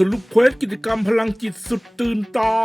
สรุปเควสกิจกรรมพลังจิตสุดตื่นตา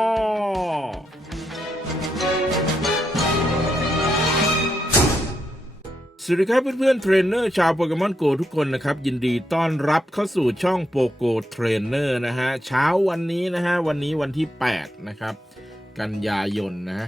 สวัสดีครับเพื่อนๆเทรนเนอร์ชาวโปเกมอนโกทุกคนนะครับ ยินดีต้อนรับเข้าสู่ช่องโปโกเทรนเนอร์นะฮะ เช้าวันนี้นะฮะ วันนี้วันที่ 8 นะครับ กันยายนนะ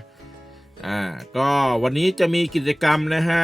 อ่า ก็วันนี้จะมีกิจกรรมนะฮะ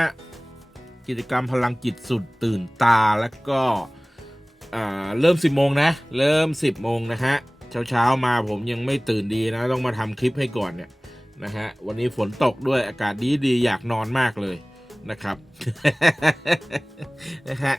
กิจกรรมพลังจิตสุดตื่นตาแล้วก็ อ่าเริ่ม 10โมงนะ เริ่ม 10โมงนะฮะเช้าเช้าๆมาผมยังไม่ตื่นดีนะ ต้องมาทำคลิปให้ก่อนเนี่ยนะฮะวันนี้ฝนตกด้วยอากาศดีดีอยากนอนมากเลยนะครับนะฮะ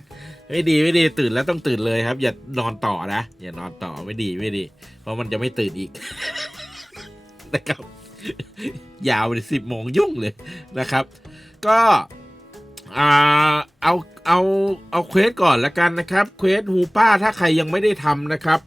ไม่ดีไม่ดีตื่นแล้วต้องตื่นเลยครับ อย่านอนต่อนะอย่านอนต่อไม่ดีไม่ดี เพราะมันจะไม่ตื่นอีกนะครับ ยาวไปสิบโมงยุ่งเลยนะครับ ก็ อ่าเอาเอาเอาเควสก่อนละกันนะครับเควสฮูป้าถ้าใครยังไม่ได้ทำนะครับ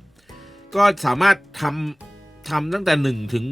ก็สามารถทำทำตั้งแต่หนึ่งถึง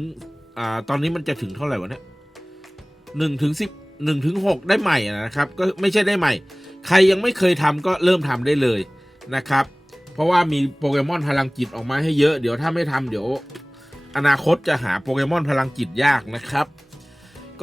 อ่าตอนนี้มันจะถึงเท่าไหร่วะเนี่ยหนึ่งถึงสิบหนึ่งถึงหกได้ใหม่นะครับ ก็ไม่ใช่ได้ใหม่ ใครยังไม่เคยทำก็เริ่มทำได้เลยนะครับ เพราะว่ามีโปเกมอนพลังจิตออกมาให้เยอะเดี๋ยวถ้าไม่ทำเดี๋ยว อนาคตจะหาโปเกมอนพลังจิตยากนะครับ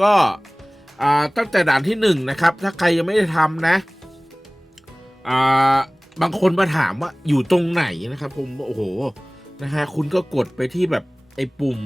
ก็ อ่าตั้งแต่ด่านที่หนึ่งนะครับ ถ้าใครยังไม่ได้ทำนะอ่าบางคนมาถามว่าอยู่ตรงไหนนะครับ ผมโอ้โหนะฮะคุณก็กดไปที่แบบไอ้ปุ่ม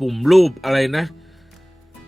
ปุ่มรูปอะไรนะ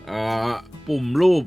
อ่าปุ่มรูป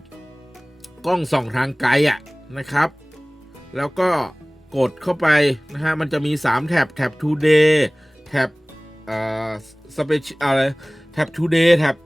กล้องส่องทางไกลอะนะครับ แล้วก็กดเข้าไปนะฮะมันจะมี 3 แท็บแท็บ today แท็บอ่าสเปเชียอะไรแท็บ today แท็บ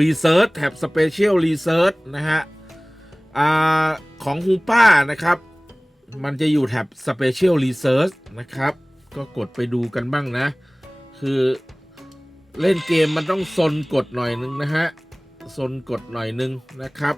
research แท็บ special research นะฮะอ่าของฮูป้านะครับ มันจะอยู่แท็บ special research นะครับ ก็กดไปดูกันบ้างนะ คือเล่นเกมมันต้องซนกดหน่อยนึงนะฮะซนกดหน่อยนึงนะครับ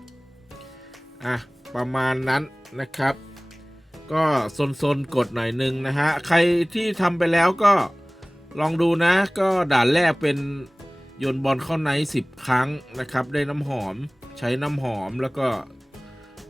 อะ ประมาณนั้นนะครับ ก็ซนๆกดหน่อยนึงนะฮะ ใครที่ทำไปแล้วก็ลองดูนะ ก็ด่านแรกเป็น โยนบอลเข้าในสิบครั้งนะครับ ได้น้ำหอมใช้น้ำหอมแล้วก็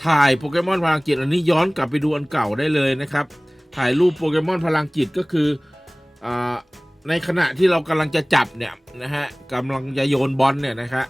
ถ่ายโปเกมอนพลังจิต อันนี้ย้อนกลับไปดูอันเก่าได้เลยนะครับ ถ่ายรูปโปเกมอนพลังจิตก็คืออในขณะที่เรากำลังจะจับเนี่ยนะฮะกำลังจะโยนบอลเนี่ยนะครับ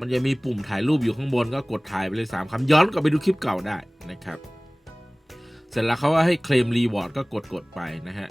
มันจะมีปุ่มถ่ายรูปอยู่ข้างบนก็กดถ่ายไปเลยสามคำย้อนกลับไปดูคลิปเก่าได้นะครับ เสร็จแล้วเขาให้เคลมรีวอร์ดก็กดกดไปนะฮะ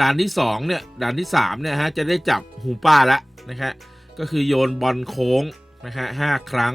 ด่านที่2เนี่ยด่านที่3เนี่ยฮะจะได้จับหูป้าละนะฮะ ก็คือโยนบอลโค้งนะฮะห้าครั้ง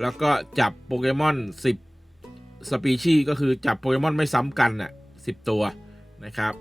แล้วก็จับโปเกมอน10 สปีชีส์ก็คือจับโปเกมอนไม่ซ้ำกันน่ะ10 ตัวนะครับ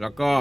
แล้วก็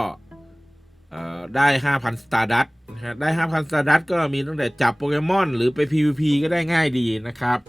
ได้ 5,000 สตาร์ดัตนะฮะได้ 5,000 สตาร์ดัตก็มีตั้งแต่จับโปเกมอน หรือไป PVP ก็ได้ง่ายดีนะครับ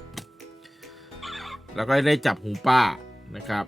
แล้วก็ได้จับหูป้านะครับ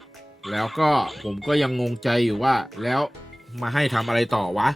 แล้วก็ผมก็ยังงงใจอยู่ว่าแล้วมาให้ทำอะไรต่อวะ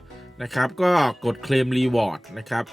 นะครับ ก็กดเคลมรีวอร์ดนะครับ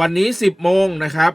วันนี้ 10 โมงนะครับ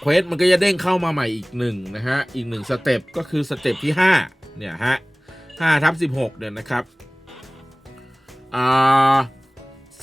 เควสมันก็จะเด้งเข้ามาใหม่อีกหนึ่งนะฮะอีกหนึ่งสเต็ปก็คือสเต็ปที่5เนี่ยฮะ5ทับ16เนี่ยนะครับอ่า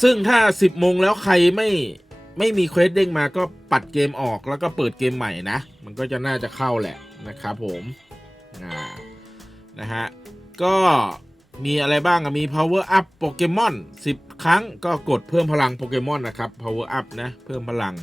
ซึ่งถ้า 10 โมงแล้วใครไม่ไม่มีเควสเด้งมาก็ปัดเกมออกแล้วก็เปิดเกมใหม่นะ มันก็จะน่าจะเข้าแหละนะครับผมนะฮะก็ มีอะไรบ้างมี power up โปเกมอน10 ครั้งก็กดเพิ่มพลังโปเกมอนนะครับ power up นะเพิ่มพลัง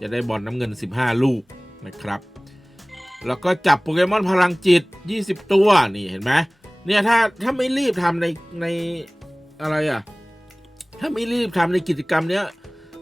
จะได้บอลน้ำเงิน 15 ลูกนะครับ แล้วก็จับโปเกมอนพลังจิต 20 ตัวนี่เห็นไหมเนี่ยถ้าถ้าไม่รีบทำในในอะไรอะถ้าไม่รีบทำในกิจกรรมเนี้ย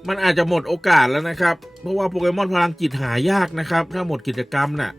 มันอาจจะหมดโอกาสแล้วนะครับ เพราะว่าโปเกมอนพลังจิตหายากนะครับ ถ้าหมดกิจกรรมน่ะ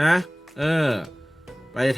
นะ เออ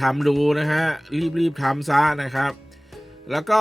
ทำดูนะฮะ รีบๆทำซะนะครับ แล้วก็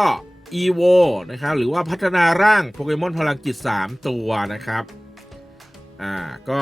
EVO นะครับหรือว่าพัฒนาร่างโปเกมอนพลังจิต 3 ตัวนะครับ อ่าก็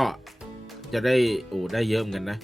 จะได้ โอ้ได้เยอะเหมือนกันนะ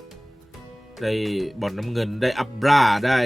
ได้บอลน้ำเงินได้อัปบราได้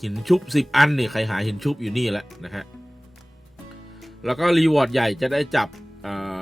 หินชุบ 10 อันนี่ใครหาหินชุบอยู่นี่แหละนะฮะ แล้วก็รีวอร์ดใหญ่จะได้จับอ่า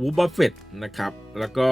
วูบัฟเฟตนะครับ แล้วก็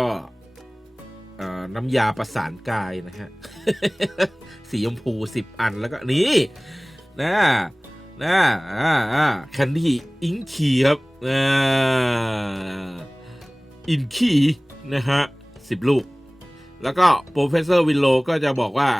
น้ำยาประสานกายนะฮะ สีชมพูสิบอันแล้วก็นี่นะนะอ่าอ่าแคนดี้อิงคีครับอ่าอินคีนะฮะสิบลูก แล้วก็โปรเฟสเซอร์วินโลก็จะบอกว่า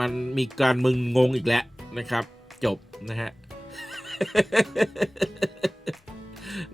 มันมีการมึนงงอีกแล้วนะครับ จบนะฮะ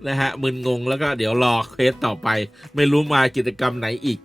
นะฮะมึนงงแล้วก็เดี๋ยวรอเควสต่อไป ไม่รู้มากิจกรรมไหนอีก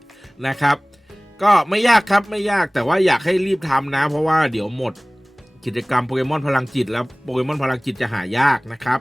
นะครับ ก็ไม่ยากครับไม่ยากแต่ว่าอยากให้รีบทำนะ เพราะว่าเดี๋ยวหมดกิจกรรมโปเกมอนพลังจิต แล้วโปเกมอนพลังจิตจะหายากนะครับ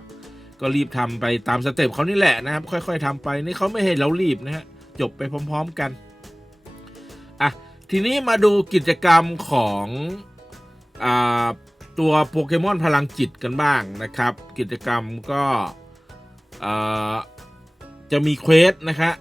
ก็รีบทำไปตามสเต็ปเขานี่แหละนะครับ ค่อย ๆทำไปนี่เขาไม่ให้เรารีบนะฮะจบไปพร้อม ๆกันอะทีนี้มาดูกิจกรรมของอตัวโปเกมอนพลังจิตกันบ้างนะครับ กิจกรรมก็จะมีเควสนะคะ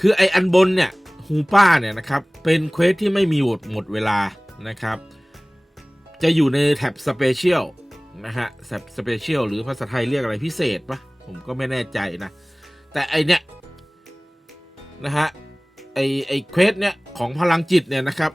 คือไออันบนเนี่ย ฮูป้าเนี่ยนะครับเป็นเควสที่ไม่มีหมดหมดเวลานะครับ จะอยู่ในแท็บสเปเชียลนะฮะแท็บสเปเชียลหรือภาษาไทยเรียกอะไรพิเศษปะผมก็ไม่แน่ใจนะ แต่ไอเนี้ยนะฮะไอไอเควสเนี้ยของพลังจิตเนี่ยนะครับ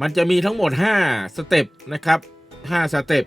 มันจะมีทั้งหมด 5 สเต็ปนะครับ5สเต็ป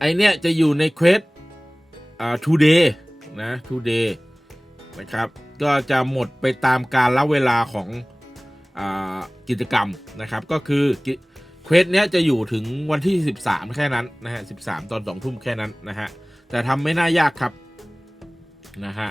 ไอเนี้ยจะอยู่ในเควสอ่า today นะ today นะครับ ก็จะหมดไปตามการละเวลาของอกิจกรรมนะครับ ก็คือเควสเนี้ยจะอยู่ถึงวันที่ 13 แค่นั้นนะฮะ 13 ตอน 2 ทุ่มแค่นั้นนะฮะ แต่ทำไม่น่ายากครับนะฮะ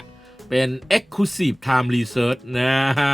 เป็น Exclusive Time Research นะฮะ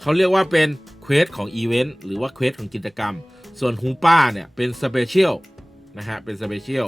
เขาเรียกว่าเป็นเควสของอีเวนต์หรือว่าเควสของกิจกรรม ส่วนฮูป้าเนี่ยเป็น Special นะฮะ เป็น Special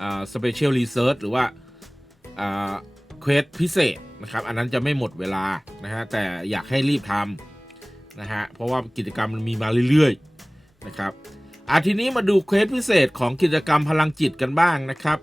อ่า Special Research หรือว่าอ่า เควสพิเศษนะครับ อันนั้นจะไม่หมดเวลานะฮะแต่อยากให้รีบทำนะฮะเพราะว่ากิจกรรมมันมีมาเรื่อยๆนะครับอาทีนี้มาดูเควสพิเศษของกิจกรรมพลังจิตกันบ้างนะครับ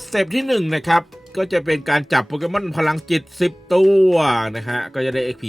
สเต็ปที่1นงนะครับก็จะเป็นการจับโปเกมอนพลังจิต 10 ตัวนะฮะก็จะได้ XP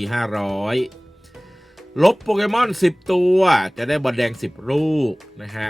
500 ลบโปเกมอน 10 ตัว จะได้บอลแดง 10 ลูกนะฮะ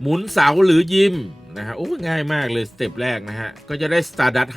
หมุนเสาหรือยิม นะฮะโอ้ง่ายมากเลยสเต็ปแรกนะฮะ ก็จะได้สตาร์ดัต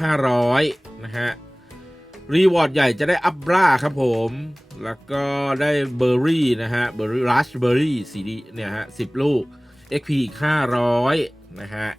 500 นะฮะ รีวอร์ดใหญ่จะได้อัพบราครับผม แล้วก็ได้เบอร์รี่นะฮะเบอร์รี่รัชเบอร์รี่สีดีเนี่ยฮะ10ลูก XP อีก500 นะฮะ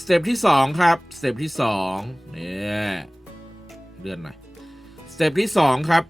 สเต็ปที่ 2 ครับสเต็ปที่2เนี่ยเลื่อนหน่อยสเต็ปที่ 2 ครับ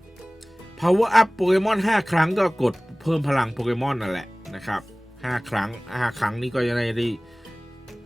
power up โปเกมอน5ครั้งก็กดเพิ่มพลังโปเกมอนนั่นแหละนะครับ 5ครั้ง5ครั้งนี้ก็จะได้ได้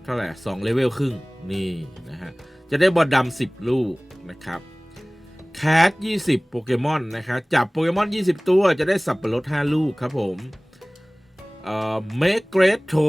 เท่าไหร่2เลเวลครึ่งนี่นะฮะจะได้บอลดำ10ลูกนะครับแคท20โปเกมอนนะครับจับโปเกมอน20ตัวจะได้สับปะรด5ลูกครับผมเอ่อ make great t o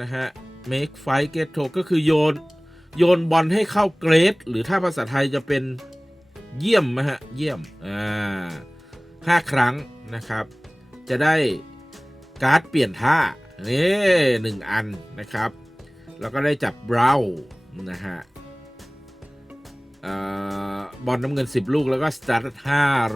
นะฮะ make fight get t o ก็คือโยนโยนบอลให้เข้าเกรด หรือถ้าภาษาไทยจะเป็นเยี่ยมนะฮะเยี่ยมอ่าห้าครั้งนะครับ จะได้การ์ดเปลี่ยนท่า นี่หนึ่งอันนะครับ แล้วก็ได้จับเบรานะฮะออบอลน้ำเงิน 10 ลูกแล้วก็ สตาร์ท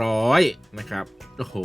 500นะครับ โอ้โห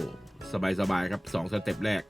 สบาย ๆ ครับ 2 สเต็ปแรก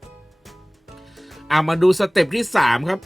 อ่ามาดูสเต็ปที่ 3 ครับ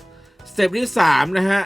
สเต็ปที่ 3 นะฮะ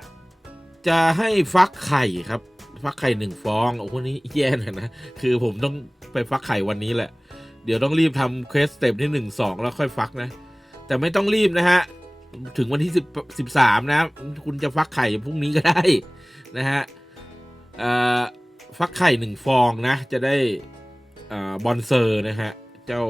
จะให้ฟักไข่ครับ ฟักไข่หนึ่งฟอง โอ้โหนี้แย่หน่อยนะ คือผมต้องไปฟักไข่วันนี้แหละ เดี๋ยวต้องรีบทำเควสสเต็ปที่ 1 2 แล้วค่อยฟักนะ แต่ไม่ต้องรีบนะฮะ ถึงวันที่10 13 นะ คุณจะฟักไข่พรุ่งนี้ก็ได้นะฮะเอ่อฟักไข่หนึ่งฟองนะ จะได้เอ่อบอนเซอร์นะฮะ เจ้า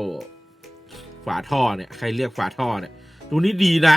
ฝาท่อเนี่ย ใครเรียกฝาท่อเนี่ย ตัวนี้ดีนะ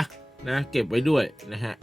นะ เก็บไว้ด้วยนะฮะ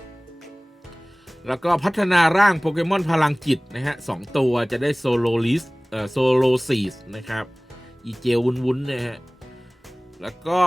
แล้วก็พัฒนาร่างโปเกมอนพลังจิตนะฮะสองตัวจะได้โซโลลิสเอ่อโซโลซีสนะครับ อีเจลวุ้นๆนะฮะ แล้วก็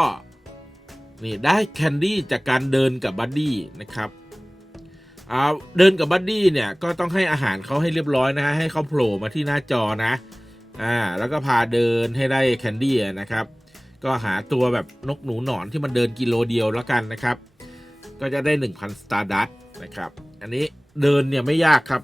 นี่ได้แคนดี้จากการเดินกับบัดดี้นะครับเดินกับบัดดี้เนี่ยก็ต้องให้อาหารเขาให้เรียบร้อยนะฮะให้เขาโผล่มาที่หน้าจอนะอ่าแล้วก็พาเดินให้ได้แคนดี้นะครับ ก็หาตัวแบบนกหนูหนอนที่มันเดินกิโลเดียวแล้วกันนะครับ ก็จะได้ 1,000สตาร์ดัตนะครับ อันนี้เดินเนี่ยไม่ยากครับ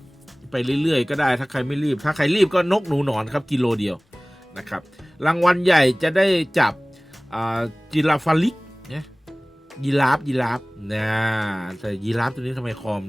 ไปเรื่อยๆ ก็ได้ถ้าใครไม่รีบ ถ้าใครรีบก็นกหนูหนอนครับกิโลเดียวนะครับ รางวัลใหญ่จะได้จับจิราฟาลิก ยีราฟยีราฟนะแต่ยีราฟตัวนี้ทำไมคอม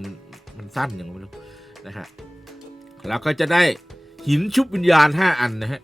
มันสั้นอย่างไม่รู้นะฮะแล้วก็จะได้หินชุบวิญญาณ 5 อันนะฮะ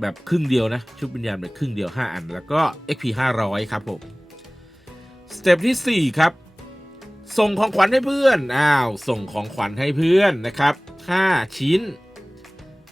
แบบครึ่งเดียวนะชุบวิญญาณแบบครึ่งเดียว 5 อัน แล้วก็ XP 500 ครับผมสเต็ปที่ 4 ครับ ส่งของขวัญให้เพื่อนอ้าวส่งของขวัญให้เพื่อนนะครับ5ชิ้น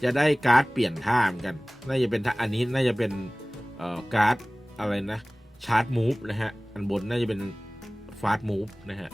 จะได้การ์ดเปลี่ยนท่าเหมือนกัน น่าจะเป็นท่าอันนี้น่าจะเป็นการ์ดอะไรนะชาร์จมูฟนะฮะ อันบนน่าจะเป็นฟาสต์มูฟนะฮะ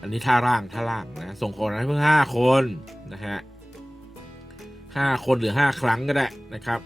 อันนี้ท่าร่างท่าร่างนะ ส่งคนให้เพิ่งห้าคนนะฮะห้าคนหรือห้าครั้งก็ได้นะครับ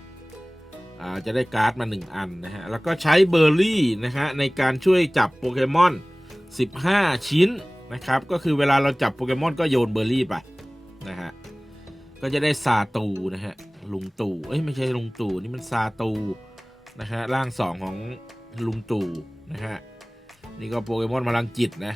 อ่าจะได้การ์ดมาหนึ่งอันนะฮะ แล้วก็ใช้เบอร์รี่นะฮะในการช่วยจับโปเกมอน 15 ชิ้นนะครับ ก็คือเวลาเราจับโปเกมอนก็โยนเบอร์รี่ไปนะฮะ ก็จะได้ซาตูนะฮะลุงตู่ เอ้ยไม่ใช่ลุงตู่นี่มันซาตูนะฮะร่างสองของ ลุงตู่นะฮะ นี่ก็โปเกมอนพลังจิตนะ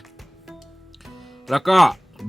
แล้วก็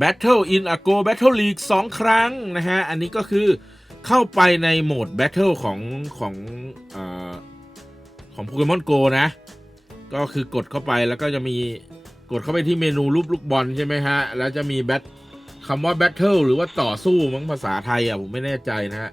Battle in a Go Battle League 2 ครั้งนะฮะ อันนี้ก็คือเข้าไปในโหมด Battle ของของออของโปเกมอนโกนะ ก็คือกดเข้าไปแล้วก็จะมีกดเข้าไปที่เมนูรูปลูกบอลใช่ไหมฮะ แล้วจะมีแบทคำว่า Battle หรือว่าต่อสู้มั้งภาษาไทยอะ ผมไม่แน่ใจนะฮะ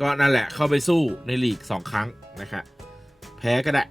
ก็นั่นแหละเข้าไปสู้ในลีก 2 ครั้งนะครับแพ้ก็ได้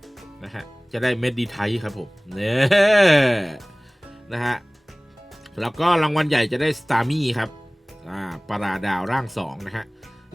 นะฮะจะได้เม็ดดีไทยครับผมเนี่ยนะฮะแล้วก็รางวัลใหญ่จะได้สตาร์มี่ครับอ่าปราดาวร่าง2นะฮะ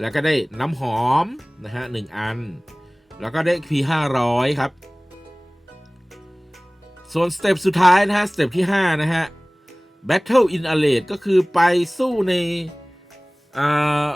แล้วก็ได้น้ำหอมนะฮะหนึ่งอัน แล้วก็ได้ P 500 ครับส่วนสเต็ปสุดท้ายนะฮะสเต็ปที่ 5 นะฮะ Battle in a r a d ก็คือไปสู้ในอ่า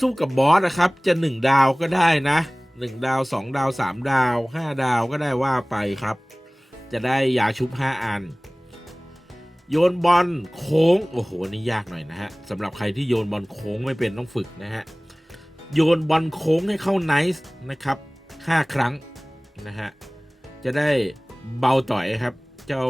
สู้กับบอสนะครับ จะ 1 ดาวก็ได้นะ 1 ดาว 2 ดาว 3 ดาว 5 ดาวก็ได้ว่าไปครับ จะได้ยาชุบ 5 อัน โยนบอลโค้ง โอ้โหนี่ยากหน่อยนะฮะสำหรับใครที่โยนบอลโค้งไม่เป็นต้องฝึกนะฮะ โยนบอลโค้งให้เข้าไนส์นะครับ 5 ครั้งนะฮะ จะได้เบาต่อยครับ เจ้า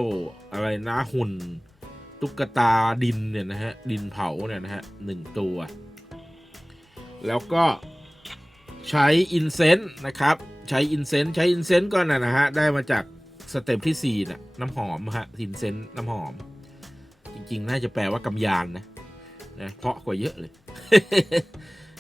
อะไรนะหุ่นตุ๊กตาดินเนี่ยนะฮะดินเผาเนี่ยนะฮะหนึ่งตัว แล้วก็ ใช้อินเซนต์นะครับ ใช้อินเซนต์ใช้อินเซนต์ก็นะนะฮะ ได้มาจากสเต็ปที่4น่ะน้ำหอมฮะอินเซนต์น้ำหอม จริงๆ น่าจะแปลว่ากำยานนะนะเพราะกว่าเยอะเลย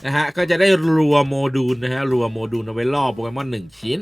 นะฮะ ก็จะได้รัวโมดูลนะฮะ รัวโมดูลเอาไว้ล่อโปเกมอนหนึ่งชิ้น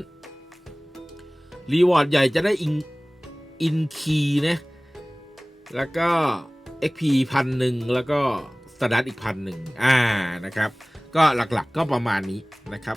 รีวอร์ดใหญ่จะได้อินอินคีนะ แล้วก็ XP พันหนึ่งแล้วก็สตัดอีกพันหนึ่งอ่านะครับ ก็หลักๆก็ประมาณนี้นะครับ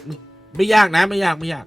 ไม่ยากนะไม่ยากไม่ยาก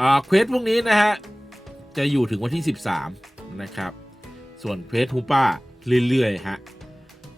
อ่าเควสพวกนี้นะฮะ จะอยู่ถึงวันที่ 13 นะครับ ส่วนเควสฮูป้าเรื่อยๆฮะ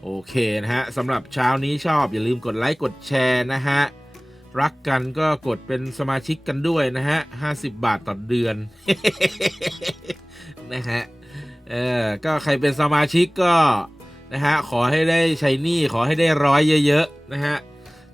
โอเคนะฮะสำหรับเช้านี้ชอบอย่าลืมกดไลค์กดแชร์นะฮะ รักกันก็กดเป็นสมาชิกกันด้วยนะฮะ 50 บาทต่อเดือน นะฮะ เออก็ใครเป็นสมาชิกก็ นะฮะ ขอให้ได้ใช้หนี่ขอให้ได้ร้อยเยอะๆนะฮะ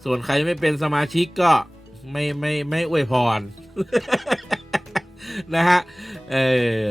ส่วนใครไม่เป็นสมาชิกก็ไม่ไม่ไม่อวยพรนะฮะ เอ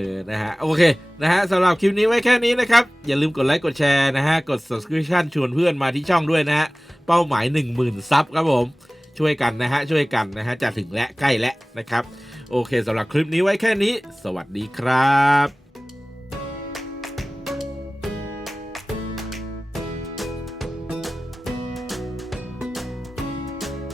อ นะฮะ โอเค นะฮะสำหรับคลิปนี้ไว้แค่นี้นะครับ อย่าลืมกดไลค์ กดแชร์นะฮะ กด subscription ชวนเพื่อนมาที่ช่องด้วยนะฮะ เป้าหมาย 10,000 ซับครับผม ช่วยกันนะฮะ ช่วยกันนะฮะ จะถึงและใกล้แล้วนะครับ โอเคสำหรับคลิปนี้ไว้แค่นี้ สวัสดีครับ